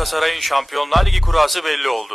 Galatasaray'ın Şampiyonlar Ligi kurası belli oldu.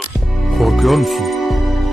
Korkuyor musun?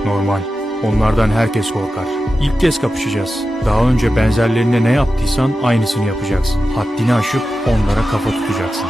Normal. Onlardan herkes korkar. İlk kez kapışacağız. Daha önce benzerlerine ne yaptıysan aynısını yapacaksın. Haddini aşıp onlara kafa tutacaksın.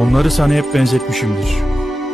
Onları sana hep benzetmişimdir.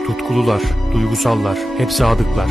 Tutkulular, duygusallar, hep sadıklar.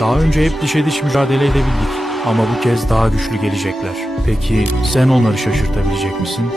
Daha önce hep dişe diş mücadele edebildik. Ama bu kez daha güçlü gelecekler. Peki sen onları şaşırtabilecek misin?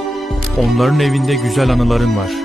Onların evinde güzel anıların var.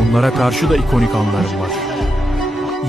Onlara karşı da ikonik anların var.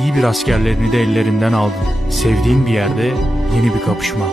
İyi bir askerlerini de ellerinden aldın. Sevdiğin bir yerde yeni bir kapışma.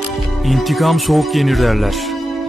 İntikam soğuk yenir derler.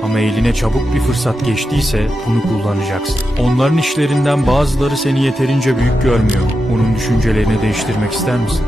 Ama eline çabuk bir fırsat geçtiyse bunu kullanacaksın. Onların işlerinden bazıları seni yeterince büyük görmüyor. Onun düşüncelerini değiştirmek ister misin?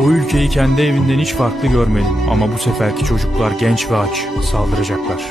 O ülkeyi kendi evinden hiç farklı görmedin ama bu seferki çocuklar genç ve aç, saldıracaklar.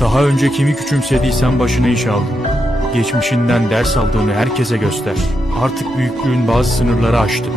Daha önce kimi küçümsediysen başına iş aldın. Geçmişinden ders aldığını herkese göster. Artık büyüklüğün bazı sınırları aştı.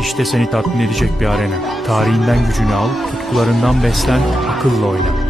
İşte seni tatmin edecek bir arena. Tarihinden gücünü al, tutkularından beslen, akılla oyna.